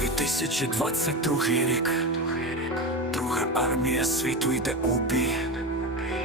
2022 рік. Друга армія світу йде у бій.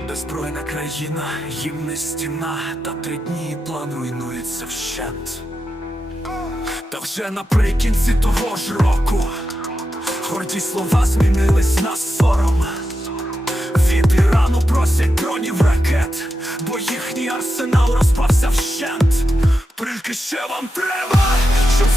Беззбройна країна, їм не стіна, та три дні план руйнується вщент. Та вже наприкінці того ж року горді слова змінились на сором. Від Ірану просять дронів ракет, бо їхній арсенал розпався вщент. Тільки ще вам треба, щоб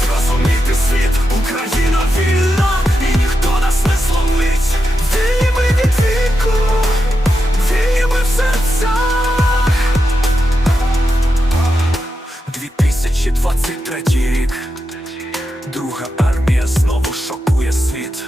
Друга армія знову шокує світ.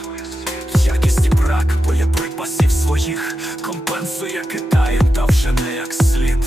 Якість і брак боєприпасів своїх компенсує Китаєм та вже не як слід.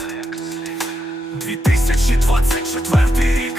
2024 рік.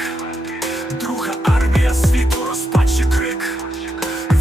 Друга армія світу розпаче крик.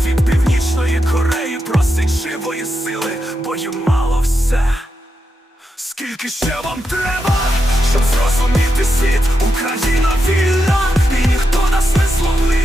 Від північної Кореї просить живої сили, бо їм мало все. Скільки ще вам треба, щоб зрозуміти світ, Україна вільна, і ніхто нас не зловить.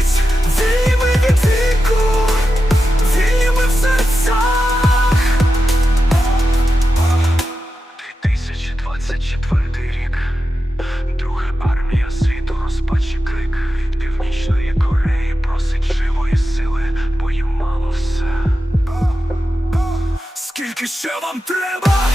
скільки ще вам треба,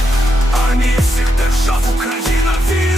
армії всіх держав Україна вірить